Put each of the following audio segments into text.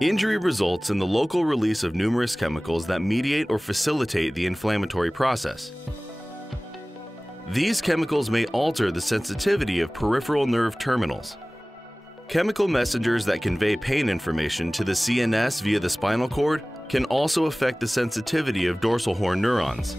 Injury results in the local release of numerous chemicals that mediate or facilitate the inflammatory process. These chemicals may alter the sensitivity of peripheral nerve terminals. Chemical messengers that convey pain information to the CNS via the spinal cord can also affect the sensitivity of dorsal horn neurons.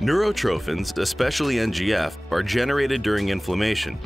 Neurotrophins, especially NGF, are generated during inflammation.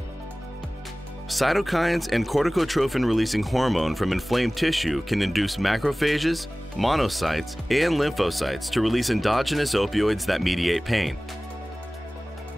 Cytokines and corticotrophin-releasing hormone from inflamed tissue can induce macrophages, monocytes, and lymphocytes to release endogenous opioids that mediate pain.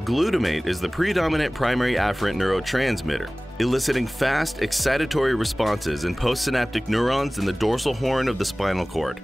Glutamate is the predominant primary afferent neurotransmitter, eliciting fast, excitatory responses in postsynaptic neurons in the dorsal horn of the spinal cord.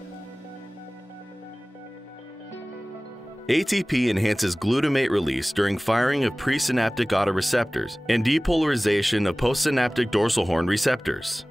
ATP enhances glutamate release during firing of presynaptic autoreceptors and depolarization of postsynaptic dorsal horn receptors.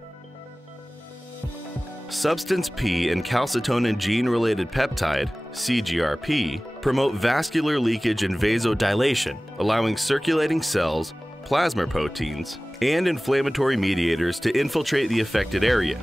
Substance P and calcitonin gene-related peptide, CGRP, promote vascular leakage and vasodilation, allowing circulating cells, plasma proteins, and inflammatory mediators to infiltrate the affected area.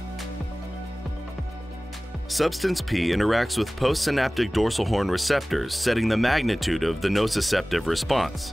Substance P interacts with postsynaptic dorsal horn receptors, setting the magnitude of the nociceptive response.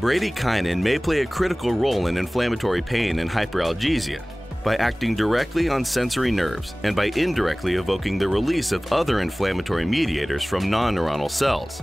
Bradykinin may play a critical role in inflammatory pain and hyperalgesia by acting directly on sensory nerves and by indirectly evoking the release of other inflammatory mediators from non-neuronal cells.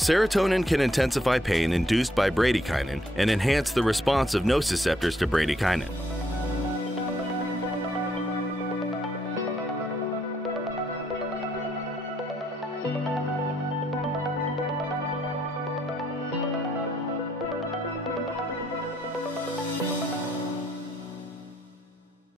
Serotonin can intensify pain induced by bradykinin and enhance the response of nociceptors to bradykinin.